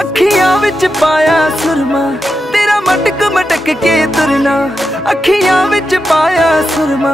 ਅੱਖੀਆਂ ਵਿੱਚ ਪਾਇਆ ਸੁਰਮਾ, ਤੇਰਾ ਮਟਕ ਮਟਕ ਕੇ ਤੁਰਨਾ। ਅੱਖੀਆਂ ਵਿੱਚ ਪਾਇਆ ਸੁਰਮਾ,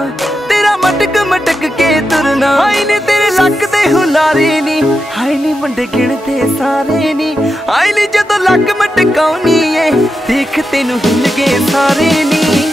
ਤੇਰਾ ਮਟਕ ਮਟਕ ਕੇ ਤੁਰਨਾ। ਹਾਏ ਨੇ ਤੇਰੇ ਲੱਕ ਤੇ ਹੁਲਾਰੇ ਨੀ, ਹਾਏ ਨੀ ਮੁੰਡੇ ਗਿਣਦੇ ਸਾਰੇ ਨੀ। ਹਾਏ ਨੀ ਜਦੋਂ ਲੱਕ ਮਟਕਾਉਣੀ ਏ, ਦੇਖ ਤੈਨੂੰ ਹਿੱਲ ਗਏ ਸਾਰੇ ਨੀ।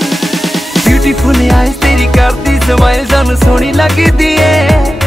ਬਿਊਟੀਫੁਲ ਆਈਸ ਤੇਰੀ ਕਰਦੀ ਸਮਾਈਲ ਸਾਨੂੰ ਸੋਹਣੀ ਲੱਗਦੀ ਏ।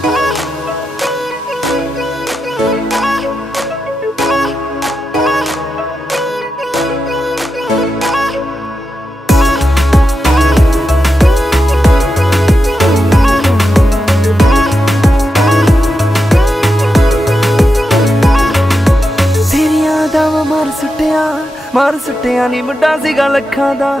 ਮਾਰ ਸੁੱਟਿਆ ਨੀ ਮੁੰਡਾ ਸੀਗਾ ਲੱਖਾਂ ਦਾ।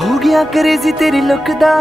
ਹੋ ਗਿਆ ਕਰੇਜ਼ੀ ਤੇਰੀ ਲੁੱਕ ਦਾ।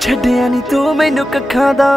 ਛੱਡਿਆ ਨੀ ਤੂੰ ਮੈਨੂੰ ਕੱਖਾਂ ਦਾ।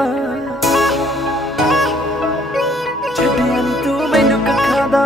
ਛੱਡਿਆ ਨੀ ਤੂੰ ਮੈਨੂੰ ਕੱਖਾਂ ਦਾ।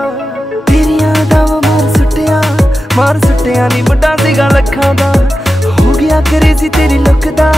ਤੇਰੀਆਂ ਦਾ ਮਾਰ ਸੁੱਟਿਆ ਮਾਰ ਸੁੱਟਿਆ ਨੀ ਮੁੰਡਾ ਸੀਗਾ ਲੱਖਾਂ ਦਾ। ਹੋ ਗਿਆ ਕਰੇਜ਼ੀ ਤੇਰੀ ਲੁੱਕ ਦਾ।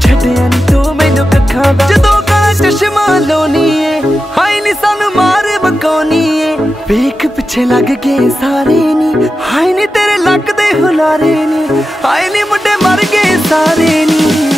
ਛੱਡਿਆ ਨੀ ਤੂੰ ਮੈਨੂੰ ਕੱਖਾਂ ਦਾ। ਜਦੋਂ ਕਾਲਾ ਚਸ਼ਮਾ ਲੋਨੀ ਏ ਹਾਏ ਨੀ ਸਾਨੂੰ ਮਾਰ ਬਕਾਉਣੀ ਏ ਵੇਖ ਪਿੱਛੇ ਲੱਗ ਗਏ ਸਾਰੇ। ਹਾਏ ਨੀ ਤੇਰੇ ਲੱਕ ਦੇ ਹੁਲਾਰੇ ਨੀ, ਹਾਏ ਨੀ ਮੁੰਡੇ ਮਰ ਗਏ ਸਾਰੇ ਨੀ।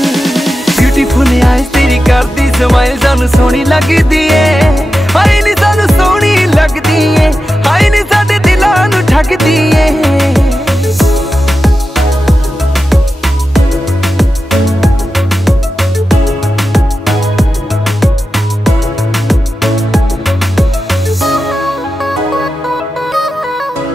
ਬਿਊਟੀਫੁਲ ਆਈਸ ਤੇਰੀ ਕਰਦੀ ਸਮਾਈਲ ਸਾਨੂੰ ਸੋਹਣੀ ਲੱਗਦੀ ਏ।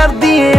ਕਰਦੀ ਏ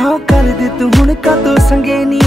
ਹਾਂ ਕਰਦੀ ਤੂੰ ਹੁਣ ਕਾਤੋਂ ਸੰਗੇ ਨੀ?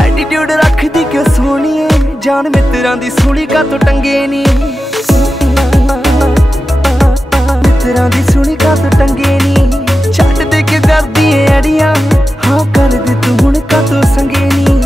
ਐਟੀਟਿਊਡ ਰੱਖਦੀ ਕਿਉਂ ਸੋਹਣੀ ਜਾਨ ਮਿੱਤਰਾਂ ਦੀ ਸੂਲੀ ਕਾਤੋਂ ਟੰਗੇ ਨੀ? ਮਿੱਤਰਾਂ ਦੀ ਸੂਲੀ ਕਾਤੋਂ ਟੰਗੇ ਨੀ? ਛੱਡ ਦੇ ਕੇ ਕਰਦੀ ਏ ਅੜੀਆਂ। ਹਾਂ ਕਰਦੀ ਤੂੰ ਹੁਣ ਕਾਤੋਂ ਸੰਗੇ ਨੀ?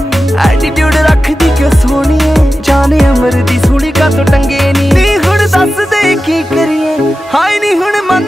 ਐਟੀਟਿਊਡ ਰੱਖਦੀ ਕਿਉਂ ਸੋਹਣੀ ਏ ਜਾਨ ਅਮਰ ਦੀ ਸੂਲੀ ਕਾਤੋਂ ਟੰਗੇ ਨੀ? ਨੀ ਹੁਣ ਦੱਸ ਦੇ ਕੀ ਕਰੀਏ? ਹਾਏ, ਨੀ ਹੁਣ ਮਨ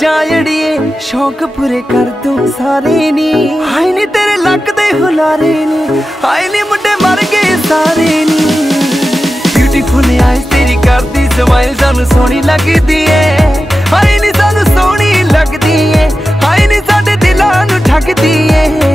ਜਾ ਜੜੀਏ ਸ਼ੌਕ ਪੂਰੇ ਕਰ ਦੂੰ ਸਾਰੇ ਨੀ। ਹਾਏ ਨੀ ਤੇਰੇ ਲੱਕ ਦੇ ਹੁਲਾਰੇ ਨੀ, ਹਾਏ ਨੀ ਮੁੰਡੇ ਮਰ ਗਏ ਸਾਰੇ ਨੀ। ਬਿਊਟੀਫੁਲ ਆਈਜ਼ ਤੇਰੀ ਕਰਦੀ ਸਮਾਈਲ ਸਾਨੂੰ ਸੋਹਣੀ ਲੱਗਦੀ ਏ। ਹਾਏ ਨੀ ਸਾਨੂੰ ਸੋਹਣੀ ਲੱਗਦੀ ਏ, ਹਾਏ ਨੀ ਸਾਡੇ ਦਿਲਾਂ ਨੂੰ ਠੱਗਦੀ ਏ।